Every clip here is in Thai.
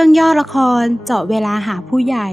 รื่องย่อละครเจาะเวลาหาผู้ใหญ่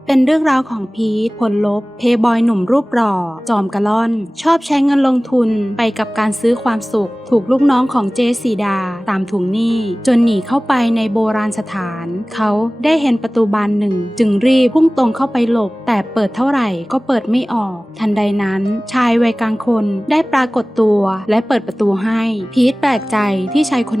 เป็นเรื่องราวของพีทพลลบ เพย์บอยหนุ่มรูปหล่อ จอมกระล่อน ชอบใช้เงินลงทุนไปกับการซื้อความสุข ถูกลูกน้องของเจสีดา ตามถุงหนี้ จนหนีเข้าไปในโบราณสถาน เขาได้เห็นประตูบานหนึ่ง จึงรีบพุ่งตรงเข้าไปหลบ แต่เปิดเท่าไหร่ก็เปิดไม่ออก ทันใดนั้น ชายวัยกลางคนได้ปรากฏตัวและเปิดประตูให้ พีทแปลกใจที่ชายคน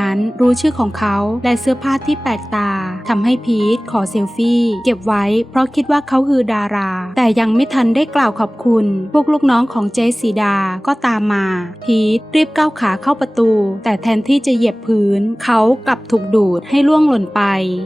นั้นรู้ชื่อของเขาและเสื้อผ้าที่แปลกตาทำให้พีทขอเซลฟี่ เก็บไว้เพราะคิดว่าเขาคือดารา แต่ยังไม่ทันได้กล่าวขอบคุณ พวกลูกน้องของเจสีดาก็ตามมา พีทรีบก้าวขาเข้าประตู แต่แทนที่จะเหยียบพื้น เขากลับถูกดูดให้ล่วงหล่นไป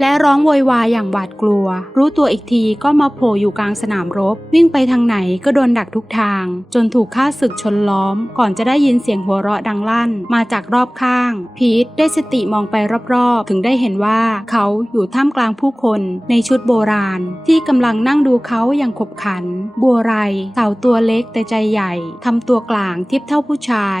และร้องโวยวายอย่างหวาดกลัว รู้ตัวอีกทีก็มาโผล่อยู่กลางสนามรบ วิ่งไปทางไหนก็โดนดักทุกทาง จนถูกฆ่าศึกชนล้อม ก่อนจะได้ยินเสียงหัวเราะดังลั่น มาจากรอบข้าง พีทได้สติมองไปรอบๆ ถึงได้เห็นว่าเขาอยู่ท่ามกลางผู้คนในชุดโบราณที่กำลังนั่งดูเขาอย่างขบขัน บัวไรสาวตัวเล็กแต่ใจใหญ่ทำตัวกลางเทียบเท่าผู้ชาย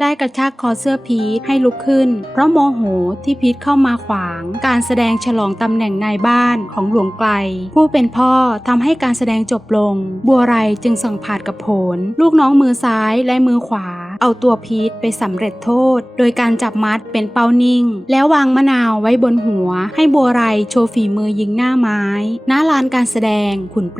ได้กระชากคอเสื้อพีทให้ลุกขึ้น เพราะโมโหที่พีทเข้ามาขวาง การแสดงฉลองตำแหน่งนายบ้านของหลวงไกล ผู้เป็นพ่อทำให้การแสดงจบลง บัวไรจึงสั่งผาดกับโผนลูกน้องมือซ้ายและมือขวา เอาตัวพีทไปสำเร็จโทษ โดยการจับมัดเป็นเป้านิ่ง แล้ววางมะนาวไว้บนหัว ให้บัวไรโชว์ฝีมือยิงหน้าไม้ หน้าลานการแสดงขุนป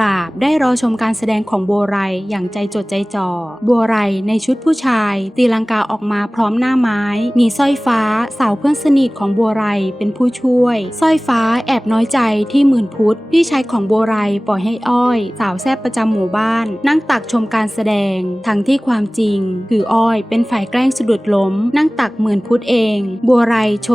ราบได้รอชมการแสดงของบัวไรอย่างใจจดใจจ่อ บัวไรในชุดผู้ชาย ตีลังกาออกมาพร้อมหน้าไม้ มีสร้อยฟ้าสาวเพื่อนสนิทของบัวไรเป็นผู้ช่วยสร้อยฟ้าแอบน้อยใจที่หมื่นพุทธพี่ชายของบัวไรปล่อยให้อ้อย สาวแซบประจำหมู่บ้าน นั่งตักชมการแสดง ทั้งที่ความจริง คืออ้อยเป็นฝ่ายแกล้งสะดุดล้ม นั่งตักหมื่นพุทธเอง บัวไรโช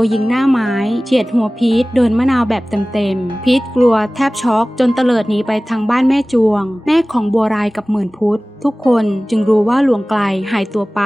ว์ยิงหน้าไม้เฉียดหัวพีทโดนมะนาวแบบเต็มๆพีทกลัวแทบช็อกจนเตลิดหนีไปทางบ้านแม่จวง แม่ของบัวไรกับหมื่นพุทธ ทุกคนจึงรู้ว่าหลวงไกลหายตัวไป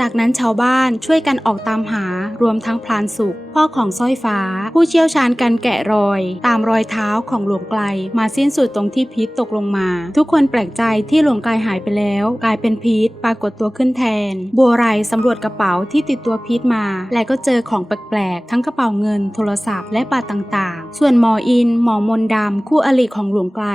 จากนั้นชาวบ้านช่วยกันออกตามหารวมทั้งพลานสุข พ่อของสร้อยฟ้า ผู้เชี่ยวชาญการแกะรอย ตามรอยเท้าของหลวงไกล มาสิ้นสุดตรงที่พีทตกลงมา ทุกคนแปลกใจที่หลวงไกลหายไปแล้ว กลายเป็นพีทปรากฏตัวขึ้นแทน บัวไรสำรวจกระเป๋าที่ติดตัวพีทมา และก็เจอของแปลกๆทั้งกระเป๋าเงินโทรศัพท์และบัตรต่างๆ ส่วนหมออินหมอมนดำคู่อริของหลวงไกล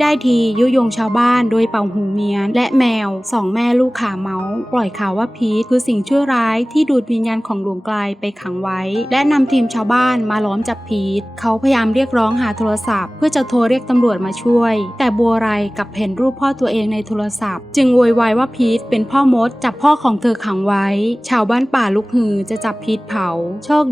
ได้ทียุยงชาวบ้านโดยเป่าหูเมียนและแมวสองแม่ลูกขาเมาส์ปล่อยข่าวว่าพีทคือสิ่งชั่วร้ายที่ดูดวิญญาณของหลวงไกลไปขังไว้ และนำทีมชาวบ้านมาล้อมจับพีทเขาพยายามเรียกร้องหาโทรศัพท์ เพื่อจะโทรเรียกตำรวจมาช่วย แต่บัวไรกับเห็นรูปพ่อตัวเองในโทรศัพท์ จึงโวยวายว่าพีทเป็นพ่อมดจับพ่อของเธอขังไว้ ชาวบ้านป่าลุกฮือจะจับพีทเผา โชค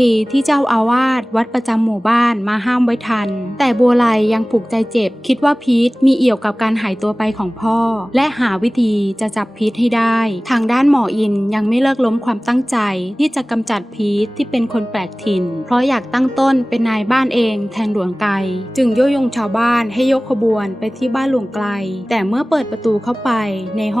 ดีที่เจ้าอาวาสวัดประจำหมู่บ้านมาห้ามไว้ทัน แต่บัวไรยังผูกใจเจ็บ คิดว่าพีทมีเอี่ยวกับการหายตัวไปของพ่อ และหาวิธีจะจับพีทให้ได้ ทางด้านหมออินยังไม่เลิกล้มความตั้งใจ ที่จะกำจัดพีทที่เป็นคนแปลกถิ่น เพราะอยากตั้งต้นเป็นนายบ้านเองแทนหลวงไกล จึงยุยงชาวบ้านให้ยกขบวนไปที่บ้านหลวงไกล แต่เมื่อเปิดประตูเข้าไปในห้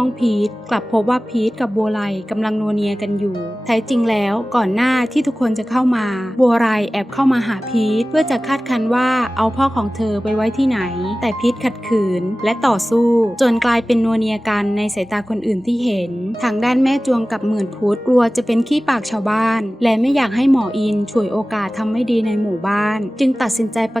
องพีทกลับพบว่าพีทกับบัวไลกำลังนัวเนียกันอยู่แท้จริงแล้วก่อนหน้าที่ทุกคนจะเข้ามา บัวไรแอบเข้ามาหาพีทเพื่อจะคาดคันว่าเอาพ่อของเธอไปไว้ที่ไหน แต่พีทขัดขืนและต่อสู้ จนกลายเป็นนัวเนียกันในสายตาคนอื่นที่เห็น ทางด้านแม่จวงกับหมื่นพุทธกลัวจะเป็นขี้ปากชาวบ้าน และไม่อยากให้หมออินฉวยโอกาสทำไม่ดีในหมู่บ้าน จึงตัดสินใจปร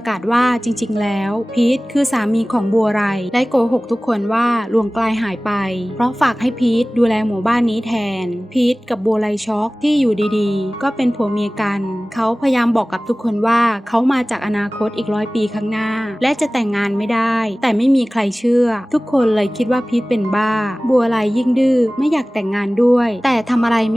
ะกาศว่าจริง ๆ แล้วพีทคือสามีของบัวไรได้โกหกทุกคนว่าหลวงกลายหายไป เพราะฝากให้พีทดูแลหมู่บ้านนี้แทน พีทกับบัวไรช็อกที่อยู่ดีๆ ก็เป็นผัวเมียกัน เขาพยายามบอกกับทุกคนว่าเขามาจากอนาคตอีกร้อยปีข้างหน้า และจะแต่งงานไม่ได้ แต่ไม่มีใครเชื่อ ทุกคนเลยคิดว่าพีทเป็นบ้าบัวไรยิ่งดื้อไม่อยากแต่งงานด้วย แต่ทำอะไรไ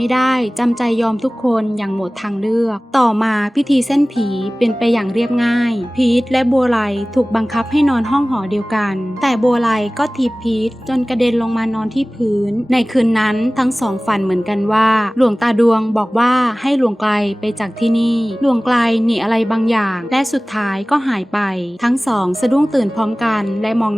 ม่ได้จำใจยอมทุกคนอย่างหมดทางเลือก ต่อมาพิธีเส้นผีเป็นไปอย่างเรียบง่าย พีทและบัวไรถูกบังคับให้นอนห้องหอเดียวกัน แต่บัวไรก็ถีบพีทจนกระเด็นลงมานอนที่พื้น ในคืนนั้นทั้งสองฝันเหมือนกันว่า หลวงตาดวงบอกว่าให้หลวงไกลไปจากที่นี่ หลวงไกลหนีอะไรบางอย่าง และสุดท้ายก็หายไป ทั้งสองสะดุ้งตื่นพร้อมกันและมอง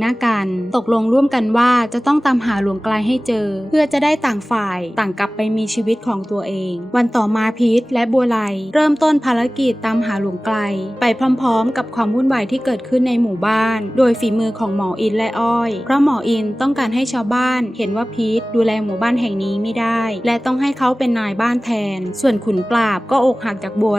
หน้ากัน ตกลงร่วมกันว่าจะต้องตามหาหาหลวงไกลให้เจอ เพื่อจะได้ต่างฝ่ายต่างกลับไปมีชีวิตของตัวเอง วันต่อมาพีทและบัวไลเริ่มต้นภารกิจตามหาหลวงไกล ไปพร้อมๆ กับความวุ่นวายที่เกิดขึ้นในหมู่บ้าน โดยฝีมือของหมออินและอ้อย เพราะหมออินต้องการให้ชาวบ้านเห็นว่าพีทดูแลหมู่บ้านแห่งนี้ไม่ได้ และต้องให้เขาเป็นนายบ้านแทน ส่วนขุนปราบก็อกหักจากบัว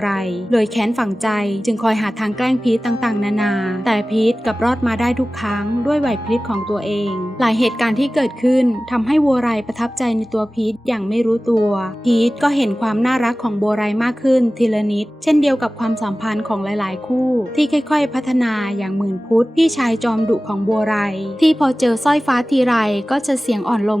ไรเลยแค้นฝังใจ จึงคอยหาทางแกล้งพีทต่างๆ นานา แต่พีทกับรอดมาได้ทุกครั้งด้วยไหวพริบของตัวเอง หลายเหตุการณ์ที่เกิดขึ้นทำให้โบไรประทับใจในตัวพีทอย่างไม่รู้ตัว พีทก็เห็นความน่ารักของโบไรมากขึ้นทีละนิด เช่นเดียวกับความสัมพันธ์ของหลาย ๆ คู่ ที่ค่อย ๆ พัฒนาอย่างหมื่นพุทธพี่ชายจอมดุของโบไร ที่พอเจอสร้อยฟ้าทีไรก็จะเสียงอ่อนลง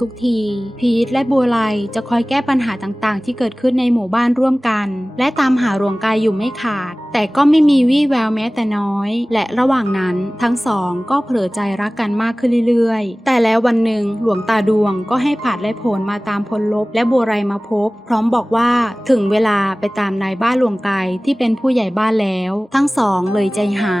ทุกที พีทและโบไรจะคอยแก้ปัญหาต่าง ๆ ที่เกิดขึ้นในหมู่บ้านร่วมกัน และตามหาหลวงกายอยู่ไม่ขาด แต่ก็ไม่มีวี่แววแม้แต่น้อย และระหว่างนั้นทั้งสองก็เผลอใจรักกันมากขึ้นเรื่อย ๆ แต่แล้ววันหนึ่งหลวงตาดวงก็ให้ผาดและโผลมาตามพลลบและบัวไรมาพบ พร้อมบอกว่าถึงเวลาไปตามนายบ้านหลวงไกายที่เป็นผู้ใหญ่บ้านแล้ว ทั้งสองเลยใจหา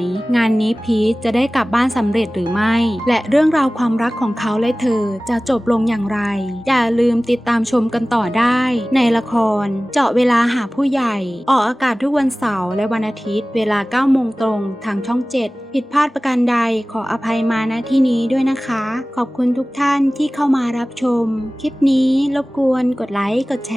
ย งานนี้พีทจะได้กลับบ้านสำเร็จหรือไม่ และเรื่องราวความรักของเขาและเธอจะจบลงอย่างไร อย่าลืมติดตามชมกันต่อได้ ในละคร เจาะเวลาหาผู้ใหญ่ ออกอากาศทุกวันเสาร์และวันอาทิตย์ เวลา9โมงตรงทางช่อง 7 ผิดพลาดประการใดขออภัยมาณที่นี้ด้วยนะคะ ขอบคุณทุกท่านานที่เข้ามารับชม คลิปนี้รบกวนกดไลค์ กดแช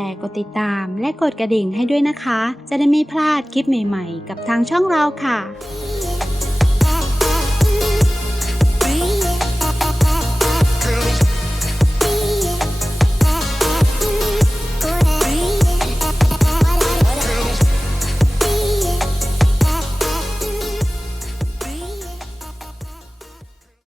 ร์ กดติดตาม และกดกระดิ่งให้ด้วยนะคะ จะได้ไม่พลาดคลิปใหม่ๆ กับทางช่องเราค่ะ